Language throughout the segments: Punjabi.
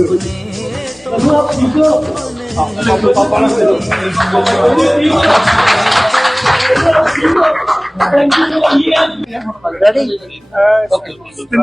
ਸਤਿੰਦਰ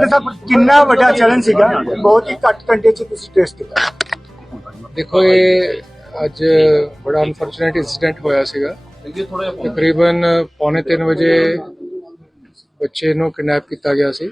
uh, ਸਾਹਿਬ ਕਿੰਨਾ ਵੱਡਾ ਚੈਲੰਜ ਸੀਗਾ? ਬਹੁਤ ਹੀ ਘੱਟ ਘੰਟੇ ਚ ਤੁਸੀਂ ਟੈਸਟ ਕੀਤਾ। ਦੇਖੋ, ਇਹ ਅੱਜ ਬੜਾ ਅਨਫੋਰਚੂਨੇਟ ਇਨਸੀਡੈਂਟ ਹੋਇਆ ਸੀਗਾ। ਤਕਰੀਬਨ ਪੌਣੇ 3 ਵਜੇ ਬੱਚੇ ਨੂੰ ਕਿਡਨੈਪ ਕੀਤਾ ਗਿਆ ਸੀ।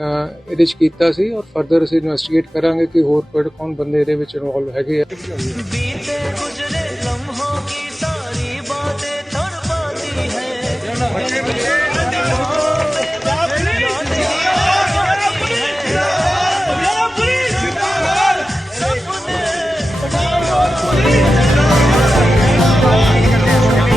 ਇਹਦੇ ਚ ਕੀਤਾ ਸੀ ਔਰ ਫਰਦਰ ਅਸੀਂ ਇਨਵੈਸਟੀਗੇਟ ਕਰਾਂਗੇ ਕਿ ਹੋਰ ਕਿਹੜੇ ਕੌਣ ਬੰਦੇ ਇਹਦੇ ਵਿੱਚ ਇਨਵੋਲਵ ਹੈਗੇ ਆ।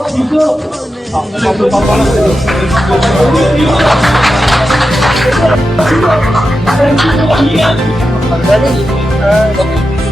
ਰੈਡੀ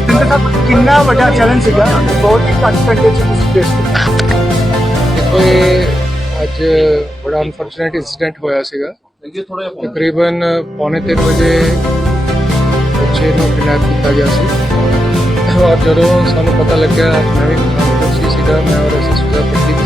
ਸਤਿੰਦਰ ਸਾਹਿਬ ਕਿੰਨਾ ਵੱਡਾ ਚੈਲੰਜ ਸੀਗਾ ਬਹੁਤ ਹੀ ਘੱਟ ਘੰਟੇ ਚ ਤੁਸੀਂ ਟੈਸਟ ਕੀਤਾ ਦੇਖੋ ਇਹ ਅੱਜ ਬੜਾ ਅਨਫੋਰਚੂਨੇਟ ਇਨਸੀਡੈਂਟ ਹੋਇਆ ਸੀਗਾ ਤਕਰੀਬਨ ਪੌਣੇ 3 ਵਜੇ ਬੱਚੇ ਨੂੰ ਕਿਡਨੈਪ ਕੀਤਾ ਗਿਆ ਸੀ ਔਰ ਜਦੋਂ ਸਾਨੂੰ ਪਤਾ ਲੱਗਿਆ ਮੈਂ ਵੀ ਪਠਾਨਕੋਟ 'ਚ ਹੀ ਸੀਗਾ ਮੈਂ ਔਰ ਐਸਐਸਪੀ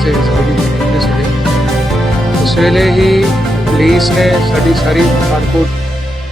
ਸਾਹਿਬ ਇਕੱਠੇ ਮੀਟਿੰਗ ਤੇ ਸੀਗੇ ਉਸ ਵੇਲੇ ਹੀ ਪੁਲਿਸ ਨੇ ਸਾਡੀ ਸਾਰੀ ਪਠਾਨਕੋਟ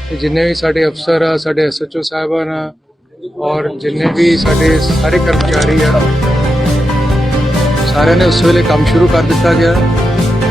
ਦੇ ਜਿੰਨੇ ਵੀ ਸਾਡੇ ਅਫਸਰ ਆ, ਸਾਡੇ ਐਸਐਚਓ ਸਾਹਿਬਾਨ ਆ, ਔਰ ਜਿੰਨੇ ਵੀ ਸਾਡੇ ਸਾਰੇ ਕਰਮਚਾਰੀ ਆ, ਸਾਰਿਆਂ ਨੇ ਉਸ ਵੇਲੇ ਕੰਮ ਸ਼ੁਰੂ ਕਰ ਦਿੱਤਾ ਗਿਆ।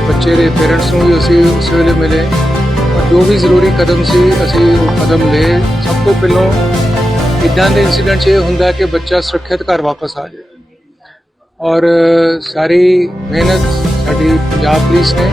ਬੱਚੇ ਦੇ ਪੇਰੈਂਟਸ ਨੂੰ ਵੀ ਅਸੀਂ ਉਸ ਵੇਲੇ ਮਿਲੇ। ਔਰ ਜੋ ਵੀ ਜ਼ਰੂਰੀ ਕਦਮ ਸੀ, ਅਸੀਂ ਉਹ ਕਦਮ ਲਏ। ਸਭ ਤੋਂ ਪਹਿਲਾਂ ਇਦਾਂ ਦੇ ਇਨਸੀਡੈਂਟ 'ਚ ਇਹ ਹੁੰਦਾ ਕਿ ਬੱਚਾ ਸੁਰੱਖਿਅਤ ਘਰ ਵਾਪਸ ਆ ਜਾਏ। ਔਰ ਸਾਰੀ ਮਿਹਨਤ ਸਾਡੀ ਪੰਜਾਬ ਪੁਲਿਸ ਨੇ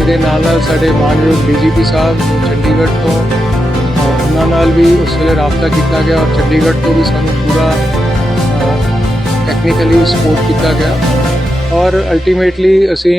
ਇਹਦੇ ਨਾਲ ਨਾਲ ਸਾਡੇ ਮਾਨਯੋਗ ਡੀਜੀਪੀ ਸਾਹਿਬ ਚੰਡੀਗੜ੍ਹ ਤੋਂ ਉਹਨਾਂ ਨਾਲ ਵੀ ਉਸ ਵੇਲੇ ਰਾਬਤਾ ਕੀਤਾ ਗਿਆ ਔਰ ਚੰਡੀਗੜ੍ਹ ਤੋਂ ਵੀ ਸਾਨੂੰ ਪੂਰਾ ਟੈਕਨੀਕਲੀ ਸਪੋਰਟ ਕੀਤਾ ਗਿਆ। ਔਰ ਅਲਟੀਮੇਟਲੀ ਅਸੀਂ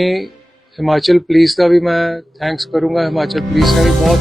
ਹਿਮਾਚਲ ਪੁਲਿਸ ਦਾ ਵੀ ਮੈਂ ਥੈਂਕਸ ਕਰੂੰਗਾ। ਹਿਮਾਚਲ ਪੁਲਿਸ ਨੇ ਵੀ ਬਹੁਤ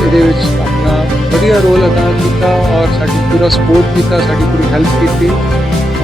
ਇਹਦੇ ਵਿੱਚ ਆਪਣਾ ਵਧੀਆ ਰੋਲ ਅਦਾ ਕੀਤਾ ਔਰ ਸਾਡੀ ਪੂਰਾ ਸਪੋਰਟ ਕੀਤਾ, ਸਾਡੀ ਪੂਰੀ ਹੈਲਪ ਕੀਤੀ।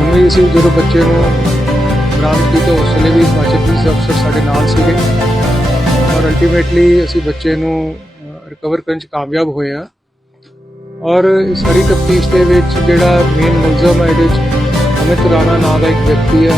ਹੁਣ ਅਸੀਂ ਜਦੋਂ ਬੱਚੇ ਨੂੰ ਬਰਾਮਦ ਕੀਤਾ, ਉਸ ਵੇਲੇ ਵੀ ਹਿਮਾਚਲ ਪੁਲਿਸ ਅਫਸਰ ਸਾਡੇ ਨਾਲ ਸੀਗੇ। ਔਰ ਅਲਟੀਮੇਟਲੀ ਅਸੀਂ ਬੱਚੇ ਨੂੰ ਰਿਕਵਰ ਕਰਨ ਚ ਕਾਮਯਾਬ ਹੋਏ ਆ ਔਰ ਸਾਰੀ ਤਫਤੀਸ਼ ਦੇ ਵਿੱਚ ਜਿਹੜਾ ਮੇਨ ਮੁਲਜ਼ਮ ਹੈ, ਇਹਦੇ ਚ ਅਮਿਤ ਰਾਣਾ ਨਾਂ ਦਾ ਇੱਕ ਵਿਅਕਤੀ ਆ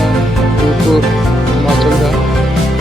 ਨੂਰਪੁਰ ਹਿਮਾਚਲ ਦਾ।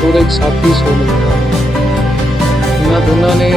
ਉਹਦਾ ਇੱਕ ਸਾਥੀ ਸੋਨੀ। ਇਹਨਾਂ ਦੋਨਾਂ ਨੇ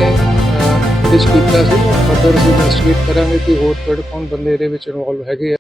ਅਹ, ਕੀਤਾ ਸੀ ਫਰਦਰ ਅਸੀਂ ਇਨਵੈਸਟੀਗੇਟ ਕਰਾਂਗੇ ਕਿ ਹੋਰ ਕਿਹੜੇ ਕੌਣ ਬੰਦੇ ਇਹਦੇ ਵਿੱਚ ਇਨਵੋਲਵ ਹੈਗੇ ਆ।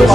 ਰੈਡੀ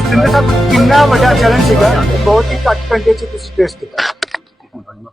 ਸਤਿੰਦਰ ਸਾਹਿਬ ਕਿੰਨਾ ਵੱਡਾ ਚੈਲੰਜ ਸੀਗਾ ਬਹੁਤ ਹੀ ਘੱਟ ਘੰਟੇ ਚ ਤੁਸੀਂ ਟੈਸਟ ਕੀਤਾ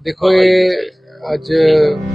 ਦੇਖੋ ਇਹ ਅੱਜ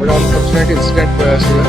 ਬੜਾ ਅਨਫੋਰਚੂਨੇਟ ਇਨਸੀਡੈਂਟ ਹੋਇਆ ਸੀਗਾ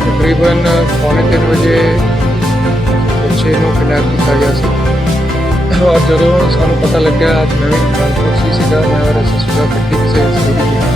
ਤਕਰੀਬਨ ਪੌਣੇ ਤਿੰਨ ਵਜੇ ਬੱਚੇ ਨੂੰ ਕਿਡਨੈਪ ਕੀਤਾ ਗਿਆ ਸੀ ਔਰ ਜਦੋਂ ਸਾਨੂੰ ਪਤਾ ਲੱਗਿਆ ਅੱਜ ਮੈਂ ਵੀ ਟ੍ਰਾਂਸਪੋਰਟ ਸੀ ਸੀਗਾ ਮੈਂ ਔਰ ਐਸਐਸਪੀ ਦਾ ਇਕੱਠੀ ਕਿਸੇ ਜ਼ਰੂਰੀ meeting ਤੇ ਸੀਗੇ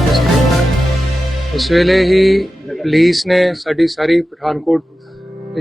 ਉਸ ਵੇਲੇ ਹੀ ਪੁਲਿਸ ਨੇ ਸਾਡੀ ਸਾਰੀ ਪਠਾਨਕੋਟ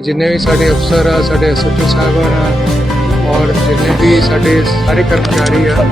ਜਿੰਨੇ ਵੀ ਸਾਡੇ ਅਫਸਰ ਆ, ਸਾਡੇ ਐਸਐਚਓ ਸਾਹਿਬਾਨ ਆ, ਔਰ ਜਿੰਨੇ ਵੀ ਸਾਡੇ ਸਾਰੇ ਕਰਮਚਾਰੀ ਆ,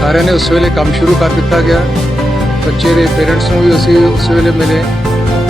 ਸਾਰਿਆਂ ਨੇ ਉਸ ਵੇਲੇ ਕੰਮ ਸ਼ੁਰੂ ਕਰ ਦਿੱਤਾ ਗਿਆ। ਬੱਚੇ ਦੇ ਪੇਰੈਂਟਸ ਨੂੰ ਵੀ ਅਸੀਂ ਉਸ ਵੇਲੇ ਮਿਲੇ।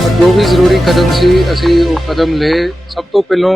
ਔਰ ਜੋ ਵੀ ਜ਼ਰੂਰੀ ਕਦਮ ਸੀ, ਅਸੀਂ ਉਹ ਕਦਮ ਲਏ। ਸਭ ਤੋਂ ਪਹਿਲਾਂ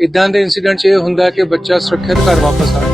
ਇਦਾਂ ਦੇ ਇਨਸੀਡੈਂਟ 'ਚ ਇਹ ਹੁੰਦਾ ਕਿ ਬੱਚਾ ਸੁਰੱਖਿਅਤ ਘਰ ਵਾਪਸ ਆ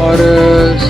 ਔਰ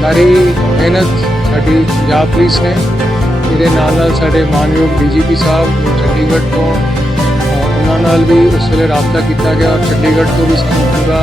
ਸਾਰੀ ਮਿਹਨਤ ਸਾਡੀ ਪੰਜਾਬ ਪੁਲਿਸ ਨੇ ਇਹਦੇ ਨਾਲ ਨਾਲ ਸਾਡੇ ਮਾਨਯੋਗ ਡੀਜੀਪੀ ਸਾਹਿਬ ਚੰਡੀਗੜ੍ਹ ਤੋਂ ਉਹਨਾਂ ਨਾਲ ਵੀ ਉਸ ਵੇਲੇ ਰਾਬਤਾ ਕੀਤਾ ਗਿਆ। ਔਰ ਚੰਡੀਗੜ੍ਹ ਤੋਂ ਵੀ ਸਾਨੂੰ ਪੂਰਾ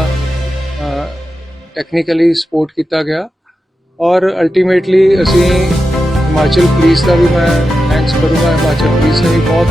ਟੈਕਨੀਕਲੀ ਸਪੋਰਟ ਕੀਤਾ ਗਿਆ। ਔਰ ਅਲਟੀਮੇਟਲੀ ਅਸੀਂ ਹਿਮਾਚਲ ਪੁਲਿਸ ਦਾ ਵੀ ਮੈਂ ਥੈਂਕਸ ਕਰੂੰਗਾ। ਹਿਮਾਚਲ ਪੁਲਿਸ ਨੇ ਵੀ ਬਹੁਤ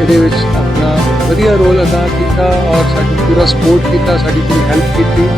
ਇਹਦੇ ਵਿੱਚ ਆਪਣਾ ਵਧੀਆ ਰੋਲ ਅਦਾ ਕੀਤਾ ਔਰ ਸਾਡੀ ਪੂਰਾ ਸਪੋਰਟ ਕੀਤਾ, ਸਾਡੀ ਪੂਰੀ ਹੈਲਪ ਕੀਤੀ।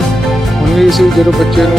ਹੁਣ ਵੀ ਅਸੀਂ ਜਦੋਂ ਬੱਚੇ ਨੂੰ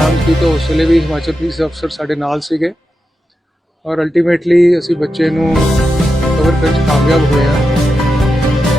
ਬਰਾਮਦ ਕੀਤਾ ਉਸ ਵੇਲੇ ਵੀ ਹਿਮਾਚਲ ਪੁਲਿਸ ਦੇ ਅਫਸਰ ਸਾਡੇ ਨਾਲ ਸੀਗੇ। ਔਰ ਅਲਟੀਮੇਟਲੀ ਅਸੀਂ ਬੱਚੇ ਨੂੰ ਕਵਰ ਕਰਨ 'ਚ ਕਾਮਯਾਬ ਹੋਏ ਹਾਂ।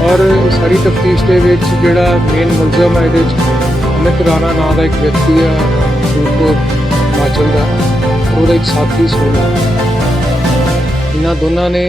ਔਰ ਸਾਰੀ ਤਫਤੀਸ਼ ਦੇ ਵਿੱਚ ਜਿਹੜਾ ਮੇਨ ਮੁਲਜ਼ਮ ਹੈ ਇਹਦੇ ਵਿੱਚ ਅਮਿਤ ਰਾਣਾ ਨਾਂ ਦਾ ਇੱਕ ਵਿਅਕਤੀ ਆ ਜੋ ਹਿਮਾਚਲ ਦਾ। ਉਹਦਾ ਇੱਕ ਸਾਥੀ ਸੋਨਾ। ਇਹਨਾਂ ਦੋਨਾਂ ਨੇ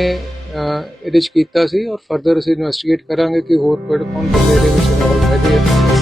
ਇਹਦੇ ਚ ਕੀਤਾ ਸੀ ਔਰ ਫਰਦਰ ਅਸੀਂ ਇਨਵੈਸਟੀਗੇਟ ਕਰਾਂਗੇ ਕਿ ਹੋਰ ਕਿਹੜੇ ਕੌਣ ਬੰਦੇ ਇਹਦੇ ਵਿੱਚ ਇਨਵੋਲਵ ਹੈਗੇ ਆ।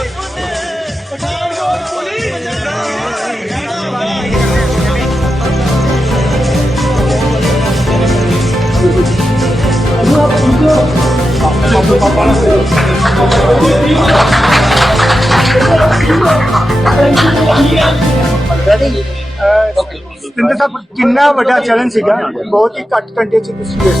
ਸਤਿੰਦਰ ਸਾਹਿਬ ਕਿੰਨਾ ਵੱਡਾ ਚੈਲੰਜ ਸੀਗਾ, ਬਹੁਤ ਹੀ ਘੱਟ ਘੰਟੇ ਚ ਤੁਸੀਂ ਫੇਸ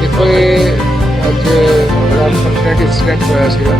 ਦੇਖੋ, ਇਹ ਅੱਜ ਅਨਫੋਰਚੂਨੇਟ ਇਨਸੀਡੈਂਟ ਹੋਇਆ ਸੀਗਾ।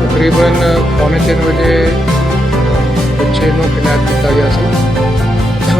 ਤਕਰੀਬਨ ਪੌਣੇ ਤਿੰਨ ਵਜੇ ਬੱਚੇ ਨੂੰ ਕਿਡਨੈਪ ਕੀਤਾ ਗਿਆ ਸੀ।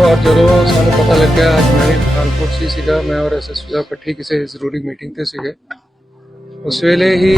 ਔਰ ਜਦੋਂ ਸਾਨੂੰ ਪਤਾ ਲੱਗਿਆ ਮੈਂ ਪਠਾਨਕੋਟ ਸੀ ਸੀਗਾ, ਮੈਂ ਔਰ ਐਸਐਸਪੀ ਦਾ ਇਕੱਠੀ ਕਿਸੇ ਜ਼ਰੂਰੀ ਮੀਟਿੰਗ ਤੇ ਸੀਗੇ। ਉਸ ਵੇਲੇ ਹੀ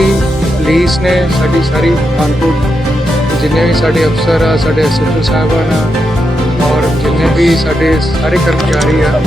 ਪੁਲਿਸ ਨੇ ਸਾਡੀ ਸਾਰੀ ਪਠਾਨਕੋਟ, ਜਿੰਨੇ ਵੀ ਸਾਡੇ ਅਫਸਰ ਆ, ਸਾਡੇ ਐਸਐਚਓ ਸਾਹਿਬਾਨ ਆ ਔਰ ਜਿੰਨੇ ਵੀ ਸਾਡੇ ਸਾਰੇ ਕਰਮਚਾਰੀ ਆ,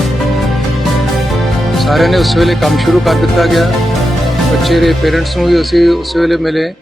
ਸਾਰਿਆਂ ਨੇ ਉਸ ਵੇਲੇ ਕੰਮ ਸ਼ੁਰੂ ਕਰ ਦਿੱਤਾ ਗਿਆ। ਬੱਚੇ ਦੇ ਪੇਰੈਂਟਸ ਨੂੰ ਵੀ ਅਸੀਂ ਉਸ ਵੇਲੇ ਮਿਲੇ।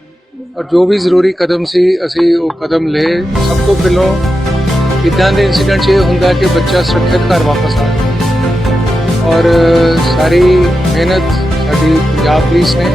ਔਰ ਜੋ ਵੀ ਜ਼ਰੂਰੀ ਕਦਮ ਸੀ, ਅਸੀਂ ਉਹ ਕਦਮ ਲਏ। ਸਭ ਤੋਂ ਪਹਿਲਾਂ ਇਦਾਂ ਦੇ ਇਨਸੀਡੈਂਟ 'ਚ ਇਹ ਹੁੰਦਾ ਕਿ ਬੱਚਾ ਸੁਰੱਖਿਅਤ ਘਰ ਵਾਪਸ ਆਏ ਔਰ ਸਾਰੀ ਮਿਹਨਤ ਸਾਡੀ ਪੰਜਾਬ ਪੁਲਿਸ ਨੇ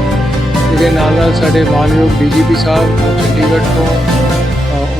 ਇਹਦੇ ਨਾਲ ਨਾਲ ਸਾਡੇ ਮਾਨਯੋਗ ਡੀਜੀਪੀ ਸਾਹਿਬ, ਚੰਡੀਗੜ੍ਹ ਤੋਂ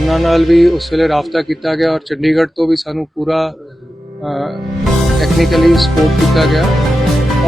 ਉਹਨਾਂ ਨਾਲ ਵੀ ਉਸ ਵੇਲੇ ਰਾਬਤਾ ਕੀਤਾ ਗਿਆ ਔਰ ਚੰਡੀਗੜ੍ਹ ਤੋਂ ਵੀ ਸਾਨੂੰ ਪੂਰਾ ਟੈਕਨੀਕਲੀ ਸਪੋਰਟ ਕੀਤਾ ਗਿਆ।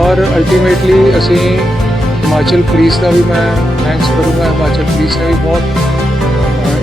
ਔਰ ਅਲਟੀਮੇਟਲੀ ਅਸੀਂ ਹਿਮਾਚਲ ਪੁਲਿਸ ਦਾ ਵੀ ਮੈਂ ਥੈਂਕਸ ਕਰੂੰਗਾ। ਹਿਮਾਚਲ ਪੁਲਿਸ ਨੇ ਵੀ ਬਹੁਤ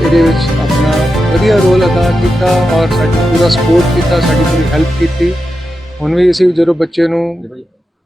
ਇਹਦੇ ਵਿੱਚ ਆਪਣਾ ਵਧੀਆ ਰੋਲ ਅਦਾ ਕੀਤਾ ਔਰ ਸਾਡਾ ਪੂਰਾ ਸਪੋਰਟ ਕੀਤਾ, ਸਾਡੀ ਪੂਰੀ ਹੈਲਪ ਕੀਤੀ। ਹੁਣ ਵੀ ਅਸੀਂ ਜਦੋਂ ਬੱਚੇ ਨੂੰ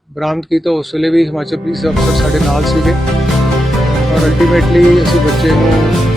ਬਰਾਮਦ ਕੀਤਾ, ਉਸ ਵੇਲੇ ਵੀ ਹਿਮਾਚਲ ਪੁਲਿਸ ਅਫਸਰ ਸਾਡੇ ਨਾਲ ਸੀਗੇ। ਔਰ ਅਲਟੀਮੇਟਲੀ ਅਸੀਂ ਬੱਚੇ ਨੂੰ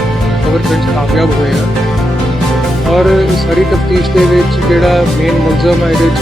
ਕਵਰ ਕਾਮਯਾਬ ਹੋਏ ਹਾਂ ਔਰ ਸਾਰੀ ਤਫਤੀਸ਼ ਦੇ ਵਿੱਚ ਜਿਹੜਾ ਮੇਨ ਮੁਲਜ਼ਮ ਹੈ, ਇਹਦੇ ਵਿੱਚ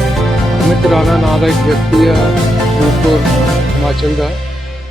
ਅਮਿਤ ਰਾਣਾ ਨਾਂ ਦਾ ਇੱਕ ਵਿਅਕਤੀ ਆ ਜੋ ਹਿਮਾਚਲ ਦਾ,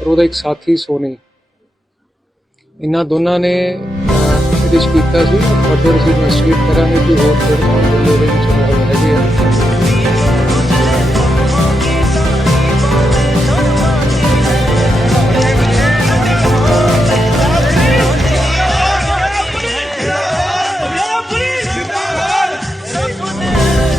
ਔਰ ਉਹਦਾ ਇੱਕ ਸਾਥੀ ਸੋਨੀ। ਇਹਨਾਂ ਦੋਨਾਂ ਨੇ ਇਹਦੇ ਵਿੱਚ ਕੀਤਾ ਸੀ, ਫਰਦਰ ਅਸੀਂ ਇਨਵੈਸਟੀਗੇਟ ਕਰਾਂਗੇ ਕਿ ਹੋਰ ਕਿਹੜੇ ਕੌਣ ਬੰਦੇ ਵਿੱਚ ਹੈਗੇ ਆ।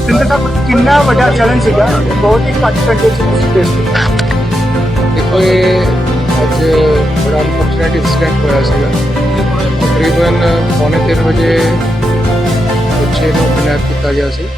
ਸਤਿੰਦਰ ਸਾਹਿਬ ਕਿੰਨਾ ਵੱਡਾ ਚੈਲੰਜ ਸੀਗਾ ਬਹੁਤ ਹੀ ਘੱਟ ਘੰਟੇ ਚ ਤੁਸੀਂ ਫੇਸ ਕੀਤਾ ਦੇਖੋ ਇਹ ਅੱਜ ਬੜਾ ਅਨਫੋਰਚੂਨੇਟ ਇਨਸੀਡੈਂਟ ਹੋਇਆ ਸੀਗਾ ਤਕਰੀਬਨ ਪੌਣੇ ਤਿੰਨ ਵਜੇ ਬੱਚੇ ਨੂੰ ਕਿਡਨੈਪ ਕੀਤਾ ਗਿਆ ਸੀ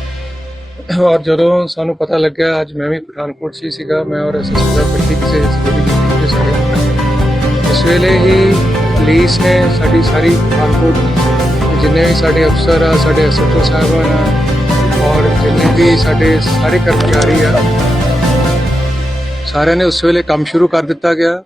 ਔਰ ਜਦੋਂ ਸਾਨੂੰ ਪਤਾ ਲੱਗਿਆ ਅੱਜ ਮੈਂ ਵੀ ਪਠਾਨਕੋਟ ਸੀ ਸੀਗਾ ਮੈਂ ਔਰ ਐਸਐਸਪੀ ਦਾ ਇਕੱਠੀ ਕਿਸੇ ਜ਼ਰੂਰੀ ਮੀਟਿੰਗ ਉਸ ਵੇਲੇ ਹੀ ਪੁਲਿਸ ਨੇ ਸਾਡੀ ਸਾਰੀ ਪਠਾਨਕੋਟ ਜਿੰਨੇ ਵੀ ਸਾਡੇ ਅਫਸਰ ਆ, ਸਾਡੇ ਐਸਐਚਓ ਸਾਹਿਬਾਨ ਆ, ਔਰ ਜਿੰਨੇ ਵੀ ਸਾਡੇ ਸਾਰੇ ਕਰਮਚਾਰੀ ਆ, ਸਾਰਿਆਂ ਨੇ ਉਸ ਵੇਲੇ ਕੰਮ ਸ਼ੁਰੂ ਕਰ ਦਿੱਤਾ ਗਿਆ।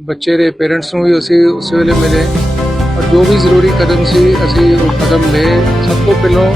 ਬੱਚੇ ਦੇ ਪੇਰੈਂਟਸ ਨੂੰ ਵੀ ਅਸੀਂ ਉਸ ਵੇਲੇ ਮਿਲੇ। ਔਰ ਜੋ ਵੀ ਜ਼ਰੂਰੀ ਕਦਮ ਸੀ, ਅਸੀਂ ਉਹ ਕਦਮ ਲਏ। ਸਭ ਤੋਂ ਪਹਿਲਾਂ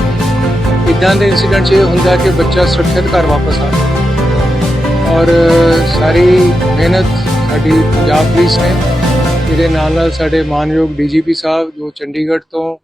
ਇਦਾਂ ਦੇ ਇਨਸੀਡੈਂਟ 'ਚ ਇਹ ਹੁੰਦਾ ਕਿ ਬੱਚਾ ਸੁਰੱਖਿਅਤ ਘਰ ਵਾਪਸ ਆ ਔਰ ਸਾਰੀ ਮਿਹਨਤ ਸਾਡੀ ਪੰਜਾਬ ਪੁਲਿਸ ਨੇ ਇਹਦੇ ਨਾਲ ਨਾਲ ਸਾਡੇ ਮਾਨਯੋਗ ਡੀਜੀਪੀ ਸਾਹਿਬ ਜੋ ਚੰਡੀਗੜ੍ਹ ਤੋਂ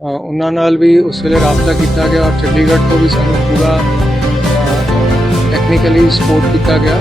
ਉਹਨਾਂ ਨਾਲ ਵੀ ਉਸ ਵੇਲੇ ਰਾਬਤਾ ਕੀਤਾ ਗਿਆ ਔਰ ਚੰਡੀਗੜ੍ਹ ਤੋਂ ਵੀ ਸਾਨੂੰ ਪੂਰਾ ਟੈਕਨੀਕਲੀ ਸਪੋਰਟ ਕੀਤਾ ਗਿਆ।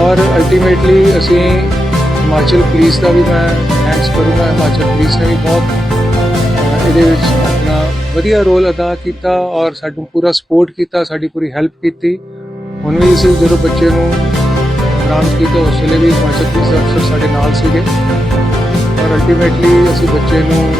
ਔਰ ਅਲਟੀਮੇਟਲੀ ਅਸੀਂ ਹਿਮਾਚਲ ਪੁਲਿਸ ਦਾ ਵੀ ਮੈਂ ਥੈਂਕਸ ਕਰੂੰਗਾ। ਹਿਮਾਚਲ ਪੁਲਿਸ ਨੇ ਵੀ ਬਹੁਤ ਇਹਦੇ ਵਿੱਚ ਆਪਣਾ ਵਧੀਆ ਰੋਲ ਅਦਾ ਕੀਤਾ ਔਰ ਸਾਨੂੰ ਪੂਰਾ ਸਪੋਰਟ ਕੀਤਾ, ਸਾਡੀ ਪੂਰੀ ਹੈਲਪ ਕੀਤੀ। ਹੁਣ ਵੀ ਅਸੀਂ ਜਦੋਂ ਬੱਚੇ ਨੂੰ ਬਰਾਮਦ ਕੀਤਾ ਉਸ ਵੇਲੇ ਵੀ ਹਿਮਾਚਲ ਪੁਲਿਸ ਅਫਸਰ ਸਾਡੇ ਨਾਲ ਸੀਗੇ। ਔਰ ਅਲਟੀਮੇਟਲੀ ਅਸੀਂ ਬੱਚੇ ਨੂੰ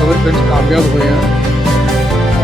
ਕਵਰ ਕਰਨ 'ਚ ਕਾਮਯਾਬ ਹੋਏ ਹਾਂ।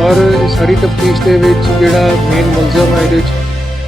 ਔਰ ਸਾਰੀ ਤਫਤੀਸ਼ ਦੇ ਵਿੱਚ ਜਿਹੜਾ ਮੇਨ ਮੁਲਜ਼ਮ ਹੈ ਇਹਦੇ ਵਿੱਚ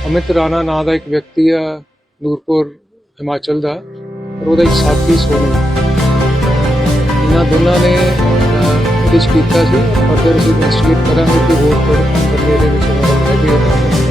ਅਮਿਤ ਰਾਣਾ ਨਾਂ ਦਾ ਇੱਕ ਵਿਅਕਤੀ ਆ ਨੂਰਪੁਰ ਹਿਮਾਚਲ ਦਾ। ਔਰ ਉਹਦਾ ਇੱਕ ਸਾਥੀ ਸੋਨੂ। ਇਹਨਾਂ ਦੋਨਾਂ ਨੇ ਅਹ, ਕੀਤਾ ਸੀ। ਫਰਦਰ ਅਸੀਂ ਇਨਵੈਸਟੀਗੇਟ ਕਰਾਂਗੇ ਕਿ ਹੋਰ ਕਿਹੜੇ ਬੰਦੇ ਇਹਦੇ ਵਿੱਚ ਇਨਵੋਲਵ ਹੈਗੇ ਆ।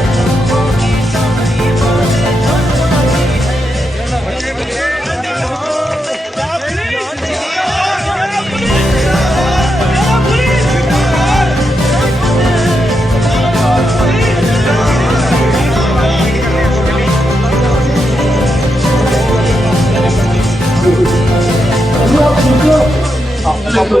ਸਤਿੰਦਰ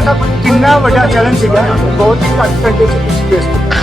ਸਾਹਿਬ ਕਿੰਨਾ ਵੱਡਾ ਚੈਲੰਜ ਸੀਗਾ? ਬਹੁਤ ਹੀ ਘੱਟ ਘੰਟੇ ਚ ਤੁਸੀਂ ਫੇਸ ਕੀਤਾ।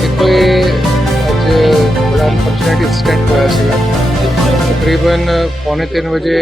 ਦੇਖੋ, ਇਹ ਅੱਜ ਬੜਾ ਅਨਫੋਰਚੂਨੇਟ ਇਨਸੀਡੈਂਟ ਹੋਇਆ ਸੀਗਾ। ਤਕਰੀਬਨ ਪੌਣੇ 3 ਵਜੇ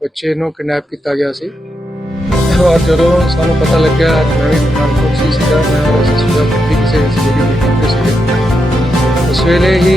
ਬੱਚੇ ਨੂੰ ਕਿਡਨੈਪ ਕੀਤਾ ਗਿਆ ਸੀ। ਔਰ ਜਦੋਂ ਸਾਨੂੰ ਪਤਾ ਲੱਗਿਆ, ਮੈਂ ਵੀ ਪਠਾਨਕੋਟ ਸੀ ਸੀਗਾ, ਮੈਂ ਔਰ ਅਸੀਂ ਸੁਬਹ ਕਿਸੇ ਇੰਸਟੀਟਿਊਟ ਮੀਟਿੰਗ ਸੀਗੇ। ਉਸ ਵੇਲੇ ਹੀ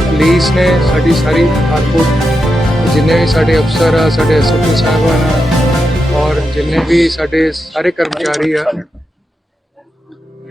ਪੁਲਿਸ ਨੇ ਸਾਡੀ ਸਾਰੀ ਪਠਾਨਕੋਟ ਜਿੰਨੇ ਵੀ ਸਾਡੇ ਅਫਸਰ ਆ, ਸਾਡੇ ਐਸਐਚਓ ਸਾਹਿਬਾਨ ਆ, ਔਰ ਜਿੰਨੇ ਵੀ ਸਾਡੇ ਸਾਰੇ ਕਰਮਚਾਰੀ ਆ,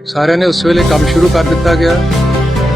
ਸਾਰਿਆਂ ਨੇ ਉਸ ਵੇਲੇ ਕੰਮ ਸ਼ੁਰੂ ਕਰ ਦਿੱਤਾ ਗਿਆ।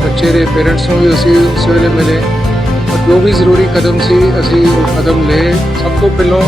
ਬੱਚੇ ਦੇ ਪੇਰੈਂਟਸ ਨੂੰ ਵੀ ਅਸੀਂ ਉਸ ਵੇਲੇ ਮਿਲੇ। ਔਰ ਜੋ ਵੀ ਜ਼ਰੂਰੀ ਕਦਮ ਸੀ, ਅਸੀਂ ਉਹ ਕਦਮ ਲਏ। ਸਭ ਤੋਂ ਪਹਿਲਾਂ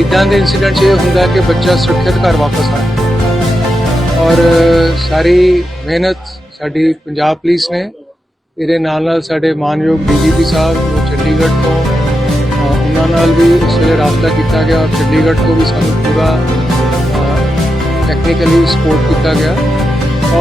ਇਦਾਂ ਦੇ ਇਨਸੀਡੈਂਟ 'ਚ ਇਹ ਹੁੰਦਾ ਕਿ ਬੱਚਾ ਸੁਰੱਖਿਅਤ ਘਰ ਵਾਪਸ ਆਏ ਔਰ ਸਾਰੀ ਮਿਹਨਤ ਸਾਡੀ ਪੰਜਾਬ ਪੁਲਿਸ ਨੇ। ਇਹਦੇ ਨਾਲ ਨਾਲ ਸਾਡੇ ਮਾਨਯੋਗ ਡੀਜੀਪੀ ਸਾਹਿਬ ਜੋ ਚੰਡੀਗੜ੍ਹ ਤੋਂ ਉਹਨਾਂ ਨਾਲ ਵੀ ਉਸ ਵੇਲੇ ਰਾਬਤਾ ਕੀਤਾ ਗਿਆ ਔਰ ਚੰਡੀਗੜ੍ਹ ਤੋਂ ਵੀ ਸਾਨੂੰ ਪੂਰਾ ਟੈਕਨੀਕਲੀ ਸਪੋਰਟ ਕੀਤਾ ਗਿਆ।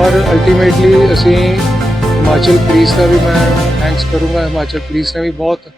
ਔਰ ਅਲਟੀਮੇਟਲੀ ਅਸੀਂ ਹਿਮਾਚਲ ਪੁਲਿਸ ਦਾ ਵੀ ਮੈਂ ਥੈਂਕਸ ਕਰੂੰਗਾ। ਹਿਮਾਚਲ ਪੁਲਿਸ ਨੇ ਵੀ ਬਹੁਤ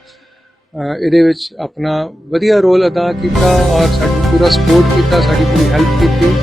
ਇਹਦੇ ਵਿੱਚ ਆਪਣਾ ਵਧੀਆ ਰੋਲ ਅਦਾ ਕੀਤਾ ਔਰ ਸਾਨੂੰ ਪੂਰਾ ਸਪੋਰਟ ਕੀਤਾ, ਸਾਡੀ ਪੂਰੀ ਹੈਲਪ ਕੀਤੀ।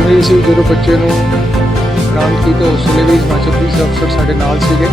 ਹੁਣ ਵੀ ਜਦੋਂ ਬੱਚੇ ਨੂੰ ਬਰਾਮਦ ਕੀਤਾ ਉਸ ਵੇਲੇ ਵੀ ਹਿਮਾਚਲ ਪੁਲਿਸ ਅਫਸਰ ਸਾਡੇ ਨਾਲ ਸੀਗੇ।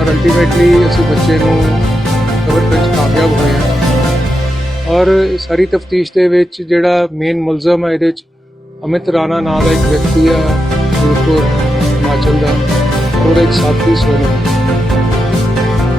ਔਰ ਅਲਟੀਮੇਟਲੀ ਅਸੀਂ ਬੱਚੇ ਨੂੰ ਕਵਰ ਕਰਨ ਕਾਮਯਾਬ ਹੋਏ ਹਾਂ। ਔਰ ਸਾਰੀ ਤਫਤੀਸ਼ ਦੇ ਵਿੱਚ ਜਿਹੜਾ ਮੇਨ ਮੁਲਜ਼ਮ ਹੈ ਇਹਦੇ 'ਚ ਅਮਿਤ ਰਾਣਾ ਨਾਂ ਦਾ ਇੱਕ ਵਿਅਕਤੀ ਆ ਨੂਰਪੁਰ ਹਿਮਾਚਲ ਦਾ। ਔਰ ਉਹਦਾ ਇੱਕ ਸਾਥੀ ਸੋਨੂ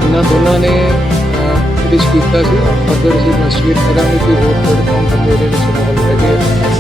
ਇਹਨਾਂ ਦੋਨਾਂ ਨੇ ਅਹ, ਕੀਤਾ ਸੀ। ਫਰਦਰ ਅਸੀਂ ਇਨਵੈਸਟੀਗੇਟ ਕਰਾਂਗੇ ਕਿ ਹੋਰ ਕਿਹੜੇ ਕੰਮ ਬੰਦੇ ਇਹਦੇ ਵਿੱਚ ਇਨਵੋਲਵ ਹੈਗੇ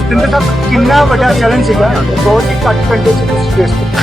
ਸਤਿੰਦਰ ਸਾਹਿਬ ਕਿੰਨਾ ਵੱਡਾ ਚੈਲੰਜ ਸੀਗਾ ਬਹੁਤ ਹੀ ਘੱਟ ਘੰਟੇ ਚ ਤੁਸੀਂ ਫੇਸ ਕੀਤਾ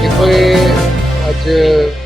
ਦੇਖੋ ਇਹ ਅੱਜ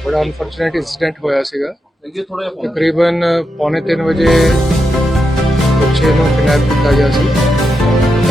ਬੜਾ ਅਨਫੋਰਚੂਨੇਟ ਇਨਸੀਡੈਂਟ ਹੋਇਆ ਸੀਗਾ ਤਕਰੀਬਨ ਪੌਣੇ 3 ਵਜੇ ਬੱਚੇ ਨੂੰ ਕਿਡਨੈਪ ਕੀਤਾ ਗਿਆ ਸੀ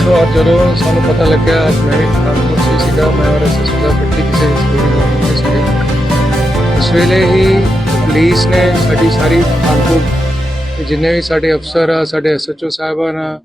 ਔਰ ਜਦੋਂ ਸਾਨੂੰ ਪਤਾ ਲੱਗਿਆ ਮੈਂ ਵੀ ਪਠਾਨਕੋਟ ਸੀਗਾ, ਮੈਂ ਔਰ ਅਸੀਂ ਸੁਬਹ ਇਕੱਠੀ ਕਿਸੇ ਇੰਸਟੀਟਿਊਟ ਮੀਟਿੰਗ ਸੀਗੇ। ਉਸ ਵੇਲੇ ਹੀ ਪੁਲਿਸ ਨੇ ਸਾਡੀ ਸਾਰੀ ਪਠਾਨਕੋਟ ਜਿੰਨੇ ਵੀ ਸਾਡੇ ਅਫਸਰ ਆ, ਸਾਡੇ ਐਸਐਚਓ ਸਾਹਿਬਾਨ ਆ,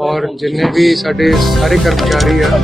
ਔਰ ਜਿੰਨੇ ਵੀ ਸਾਡੇ ਸਾਰੇ ਕਰਮਚਾਰੀ ਆ,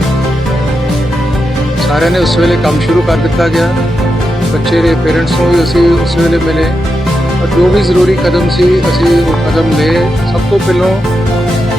ਸਾਰਿਆਂ ਨੇ ਉਸ ਵੇਲੇ ਕੰਮ ਸ਼ੁਰੂ ਕਰ ਦਿੱਤਾ ਗਿਆ। ਬੱਚੇ ਦੇ ਪੇਰੈਂਟਸ ਨੂੰ ਵੀ ਅਸੀਂ ਉਸ ਵੇਲੇ ਮਿਲੇ। ਔਰ ਜੋ ਵੀ ਜ਼ਰੂਰੀ ਕਦਮ ਸੀ, ਅਸੀਂ ਉਹ ਕਦਮ ਲਏ। ਸਭ ਤੋਂ ਪਹਿਲਾਂ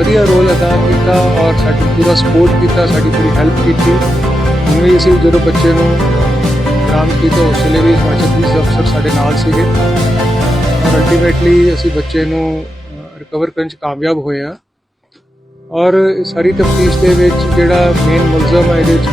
ਵਧੀਆ ਰੋਲ ਅਦਾ ਕੀਤਾ ਔਰ ਸਾਡੀ ਪੂਰਾ ਸਪੋਰਟ ਕੀਤਾ, ਸਾਡੀ ਪੂਰੀ ਹੈਲਪ ਕੀਤੀ। ਹੁਣ ਵੀ ਅਸੀਂ ਜਦੋਂ ਬੱਚੇ ਨੂੰ ਕੰਮ ਕੀਤਾ, ਉਸ ਵੇਲੇ ਵੀ ਹਿਮਾਚਲ ਪੁਲਿਸ ਅਫਸਰ ਸਾਡੇ ਨਾਲ ਸੀਗੇ। ਔਰ ਅਲਟੀਮੇਟਲੀ ਅਸੀਂ ਬੱਚੇ ਨੂੰ ਰਿਕਵਰ ਕਰਨ 'ਚ ਕਾਮਯਾਬ ਹੋਏ ਆ ਔਰ ਇਹ ਸਾਰੀ ਤਫਤੀਸ਼ ਦੇ ਵਿੱਚ ਜਿਹੜਾ ਮੇਨ ਮੁਲਜ਼ਮ ਹੈ, ਇਹਦੇ ਵਿੱਚ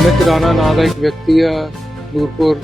ਅਮਿਤ ਰਾਣਾ ਨਾਂ ਦਾ ਇੱਕ ਵਿਅਕਤੀ ਆ, ਨੂਰਪੁਰ,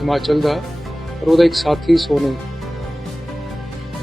ਹਿਮਾਚਲ ਦਾ। ਔਰ ਉਹਦਾ ਇੱਕ ਸਾਥੀ ਸੋਨੀ।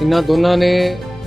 ਇਹਨਾਂ ਦੋਨਾਂ ਨੇ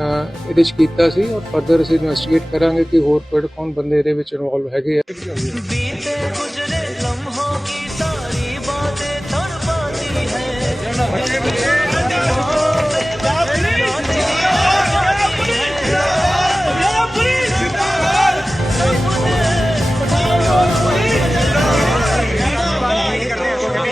ਇਹਦੇ ਚ ਕੀਤਾ ਸੀ ਔਰ ਫਰਦਰ ਅਸੀਂ ਇਨਵੈਸਟੀਗੇਟ ਕਰਾਂਗੇ ਕਿ ਹੋਰ ਕਿਹੜੇ ਕੌਣ ਬੰਦੇ ਇਹਦੇ ਵਿੱਚ ਇਨਵੋਲਵ ਹੈਗੇ ਆ।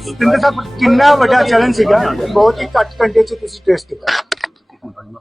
ਸਤਿੰਦਰ ਸਾਹਿਬ ਕਿੰਨਾ ਵੱਡਾ ਚੈਲੰਜ ਸੀਗਾ? ਬਹੁਤ ਹੀ ਘੱਟ ਘੰਟੇ ਚ ਤੁਸੀਂ ਟੈਸਟ ਕੀਤਾ।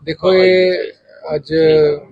ਦੇਖੋ ਇਹ ਅੱਜ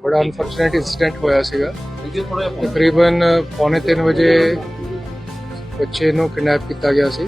ਬੜਾ ਅਨਫੋਰਚੂਨੇਟ ਇਨਸੀਡੈਂਟ ਹੋਇਆ ਸੀਗਾ। ਤਕਰੀਬਨ ਪੌਣੇ 3 ਵਜੇ ਬੱਚੇ ਨੂੰ ਕਿਡਨੈਪ ਕੀਤਾ ਗਿਆ ਸੀ।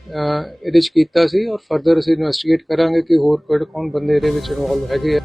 ਇਹਦੇ ਚ ਕੀਤਾ ਸੀ ਔਰ ਫਰਦਰ ਅਸੀਂ ਇਨਵੈਸਟੀਗੇਟ ਕਰਾਂਗੇ ਕਿ ਹੋਰ ਕਿਹੜੇ ਕੌਣ ਬੰਦੇ ਇਹਦੇ ਵਿੱਚ ਇਨਵੋਲਵ ਹੈਗੇ ਆ।